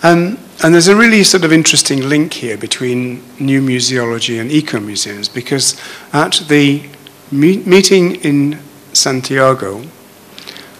Um, and there's a really sort of interesting link here between new museology and eco-museums because at the me meeting in Santiago,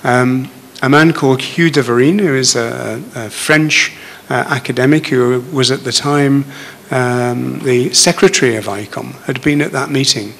um, a man called Hugh de Varine, who is a, a French uh, academic who was at the time um, the secretary of ICOM, had been at that meeting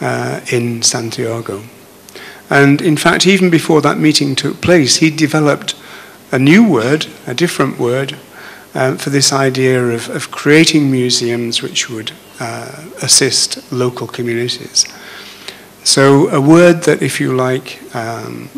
uh, in Santiago. And in fact, even before that meeting took place, he developed a new word, a different word, um, for this idea of, of creating museums which would uh, assist local communities. So a word that, if you like, um,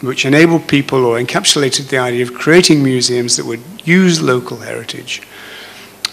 which enabled people or encapsulated the idea of creating museums that would use local heritage,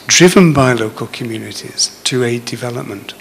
driven by local communities to aid development.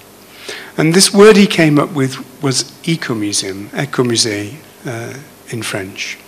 And this word he came up with was eco-museum, écomusée uh, in French.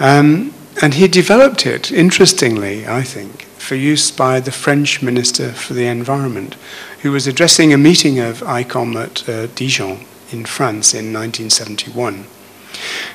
Um, and he developed it, interestingly, I think, for use by the French Minister for the Environment, who was addressing a meeting of ICOM at uh, Dijon in France in 1971.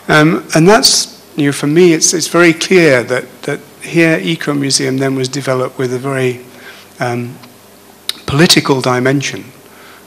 Um, and that's, you know, for me, it's, it's very clear that, that here Eco Museum then was developed with a very um, political dimension,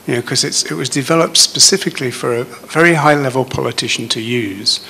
you know, because it was developed specifically for a very high level politician to use.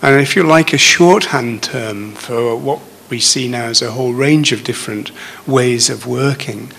And if you like a shorthand term for what we see now as a whole range of different ways of working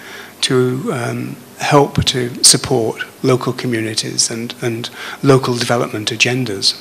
to um, help to support local communities and, and local development agendas.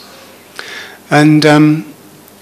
And um,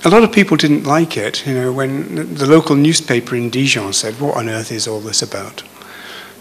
a lot of people didn't like it, you know, when the local newspaper in Dijon said, what on earth is all this about?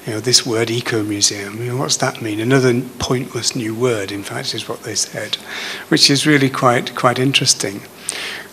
You know, this word eco-museum, you know, what's that mean? Another pointless new word, in fact, is what they said, which is really quite, quite interesting.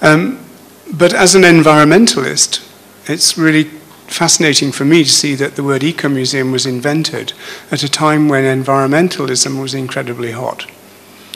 Um, but as an environmentalist, it's really fascinating for me to see that the word eco-museum was invented at a time when environmentalism was incredibly hot.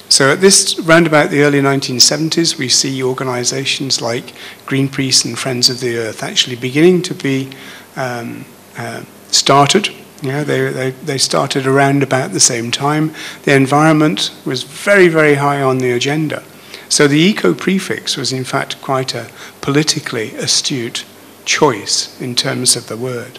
So at this, round about the early 1970s, we see organizations like Greenpeace and Friends of the Earth actually beginning to be um, uh, started yeah, they, they, they started around about the same time. The environment was very, very high on the agenda. So the eco prefix was, in fact, quite a politically astute choice in terms of the word.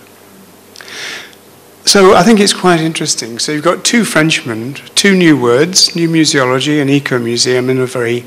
So I think it's quite interesting. So you've got two Frenchmen, two new words, new museology and eco museum, in a very,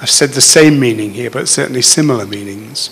I've said the same meaning here, but certainly similar meanings.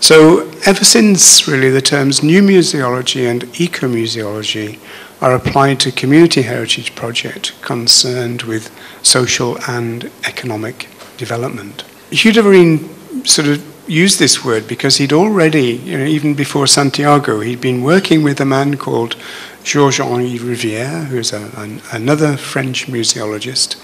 So ever since, really, the terms new museology and eco-museology are applied to community heritage project concerned with social and economic development. Hugh de Varine sort of used this word because he'd already, you know, even before Santiago, he'd been working with a man called Georges-Henri Rivière, who's a, an, another French museologist,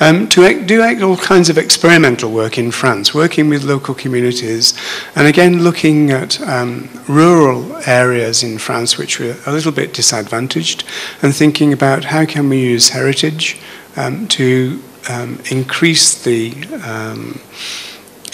um, to do all kinds of experimental work in France, working with local communities, and again looking at um, rural areas in France which were a little bit disadvantaged, and thinking about how can we use heritage um, to um, increase the um,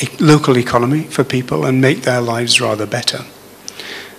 e local economy for people and make their lives rather better.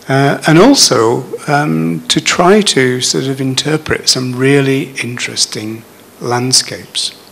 Uh, and also um, to try to sort of interpret some really interesting landscapes.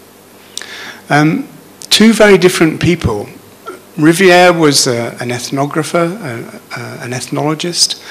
Um, two very different people. Rivière was uh, an ethnographer, uh, uh, an ethnologist,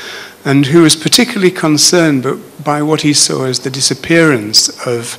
and who was particularly concerned by what he saw as the disappearance of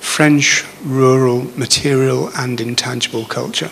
French rural material and intangible culture.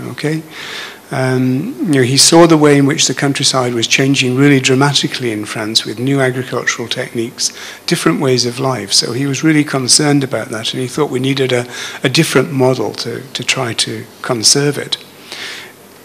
Okay? Um, you know, he saw the way in which the countryside was changing really dramatically in France with new agricultural techniques, different ways of life. So he was really concerned about that, and he thought we needed a, a different model to, to try to conserve it.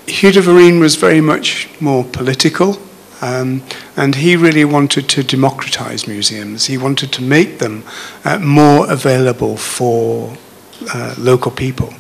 Hugh de Varine was very much more political, um, and he really wanted to democratize museums. He wanted to make them uh, more available for uh, local people.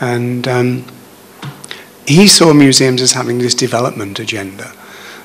And um, he saw museums as having this development agenda.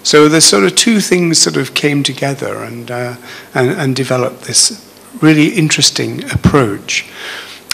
So the sort of two things sort of came together and, uh, and, and developed this really interesting approach,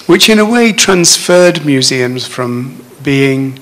which in a way transferred museums from being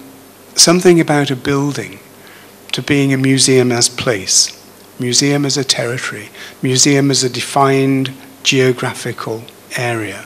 something about a building to being a museum as place, museum as a territory, museum as a defined geographical area.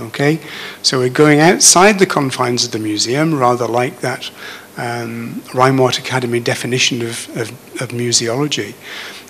Okay? So we're going outside the confines of the museum, rather like that um, Reinwardt Academy definition of, of, of museology.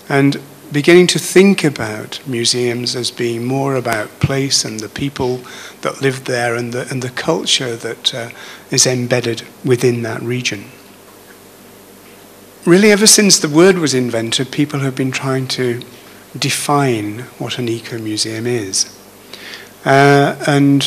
And beginning to think about museums as being more about place and the people that live there and the, and the culture that uh, is embedded within that region. Really, ever since the word was invented, people have been trying to define what an eco-museum is. Uh, and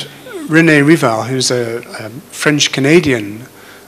René Rivard, who's a, a French-Canadian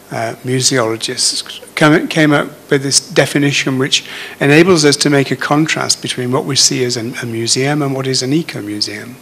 uh, museologist, come, came up with this definition which enables us to make a contrast between what we see as an, a museum and what is an eco-museum.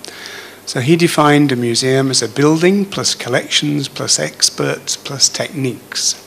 So he defined a museum as a building plus collections plus experts plus techniques.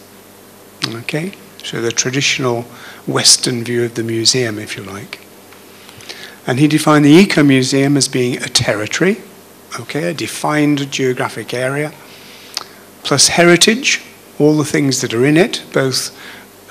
Okay? So the traditional Western view of the museum, if you like. And he defined the eco-museum as being a territory, okay, a defined geographic area, plus heritage, all the things that are in it, both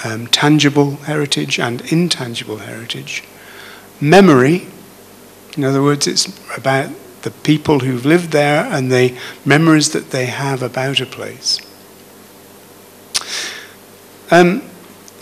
um, tangible heritage and intangible heritage. Memory, in other words, it's about the people who've lived there and the memories that they have about a place. Um,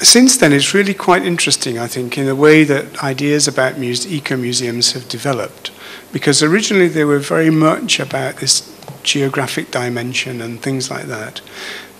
since then, it's really quite interesting, I think, in the way that ideas about eco-museums have developed. Because originally they were very much about this geographic dimension and things like that.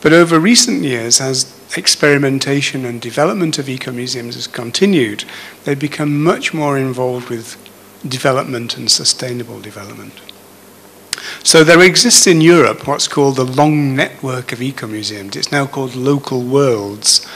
But over recent years, as experimentation and development of eco-museums has continued, they've become much more involved with development and sustainable development. So there exists in Europe what's called the long network of eco-museums. It's now called local worlds.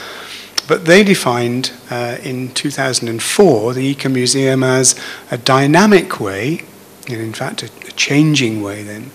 But they defined uh, in 2004 the Eco Museum as a dynamic way, and in fact a, a changing way then,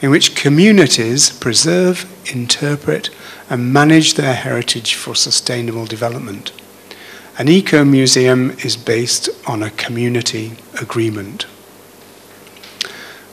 in which communities preserve, interpret, and manage their heritage for sustainable development. An eco museum is based on a community agreement.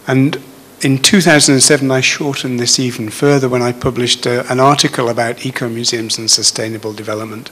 And in 2007, I shortened this even further when I published uh, an article about eco-museums and sustainable development.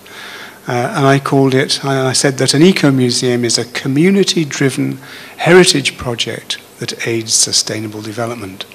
Uh, and I called it, I, said that an eco-museum is a community-driven heritage project that aids sustainable development.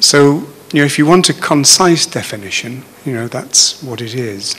So, you know, if you want a concise definition, you know, that's what it is.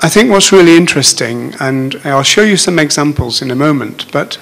I think what's really interesting, and I'll show you some examples in a moment, but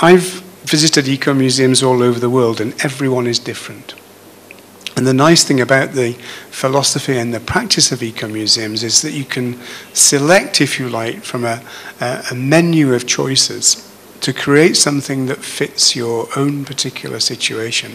I've visited eco museums all over the world, and everyone is different. And the nice thing about the philosophy and the practice of eco museums is that you can select, if you like, from a, a, menu of choices to create something that fits your own particular situation.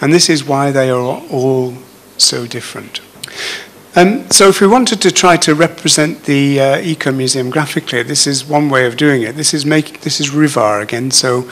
And this is why they are all so different. Um, so if we wanted to try to represent the uh, Eco Museum graphically, this is one way of doing it. This is, make, this is Rivard again. So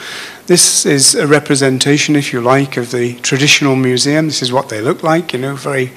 this is a representation, if you like, of the traditional museum. This is what they look like, you know, very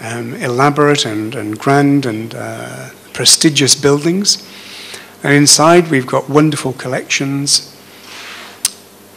um, elaborate and, and grand and uh, prestigious buildings. And inside we've got wonderful collections,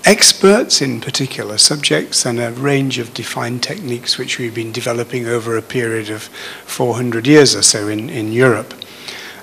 experts in particular subjects and a range of defined techniques which we've been developing over a period of 400 years or so in, in Europe.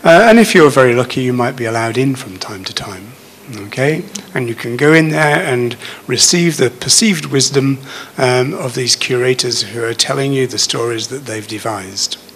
Uh, and if you're very lucky, you might be allowed in from time to time. Okay? And you can go in there and receive the perceived wisdom um, of these curators who are telling you the stories that they've devised.